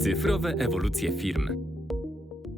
Cyfrowe ewolucje firm.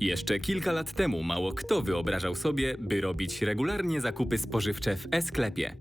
Jeszcze kilka lat temu mało kto wyobrażał sobie, by robić regularnie zakupy spożywcze w e-sklepie.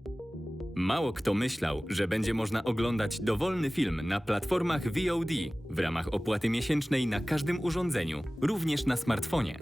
Mało kto myślał, że będzie można oglądać dowolny film na platformach VOD w ramach opłaty miesięcznej na każdym urządzeniu, również na smartfonie.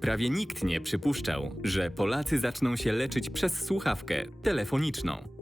Prawie nikt nie przypuszczał, że Polacy zaczną się leczyć przez słuchawkę telefoniczną.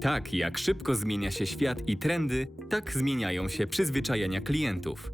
Tak jak szybko zmienia się świat i trendy, tak zmieniają się przyzwyczajenia klientów.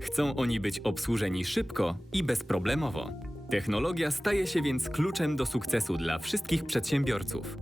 Chcą oni być obsłużeni szybko i bezproblemowo. Technologia staje się więc kluczem do sukcesu dla wszystkich przedsiębiorców.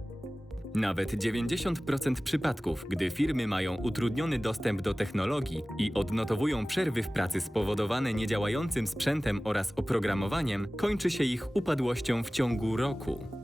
Nawet 90% przypadków, gdy firmy mają utrudniony dostęp do technologii i odnotowują przerwy w pracy spowodowane niedziałającym sprzętem oraz oprogramowaniem, kończy się ich upadłością w ciągu roku.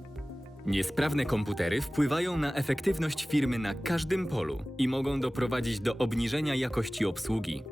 Niesprawne komputery wpływają na efektywność firmy na każdym polu i mogą doprowadzić do obniżenia jakości obsługi.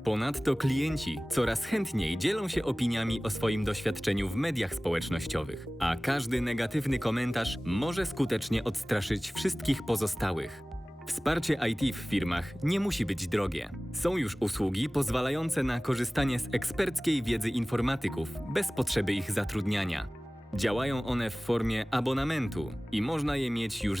Ponadto klienci coraz chętniej dzielą się opiniami o swoim doświadczeniu w mediach społecznościowych, a każdy negatywny komentarz może skutecznie odstraszyć wszystkich pozostałych. Wsparcie IT w firmach nie musi być drogie. Są już usługi pozwalające na korzystanie z eksperckiej wiedzy informatyków bez potrzeby ich zatrudniania. Działają one w formie abonamentu i można je mieć już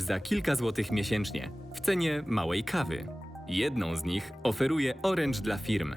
za kilka złotych miesięcznie, w cenie małej kawy. Jedną z nich oferuje Orange dla firm.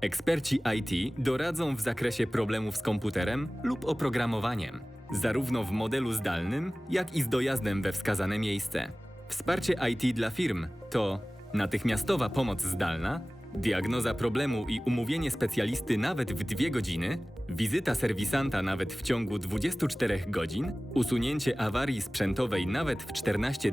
Eksperci IT doradzą w zakresie problemów z komputerem lub oprogramowaniem, zarówno w modelu zdalnym, jak i z dojazdem we wskazane miejsce. Wsparcie IT dla firm to natychmiastowa pomoc zdalna, diagnoza problemu i umówienie specjalisty nawet w dwie godziny, wizyta serwisanta nawet w ciągu 24 godzin, usunięcie awarii sprzętowej nawet w 14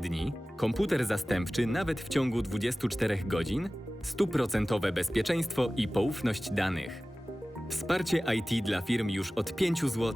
dni, komputer zastępczy nawet w ciągu 24 godzin, stuprocentowe bezpieczeństwo i poufność danych. Wsparcie IT dla firm już od 5 zł.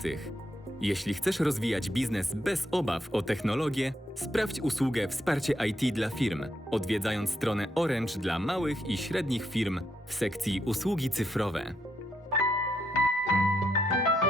Jeśli chcesz rozwijać biznes bez obaw o technologię, sprawdź usługę Wsparcie IT dla firm, odwiedzając stronę Orange dla małych i średnich firm w sekcji Usługi cyfrowe.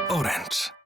Orange.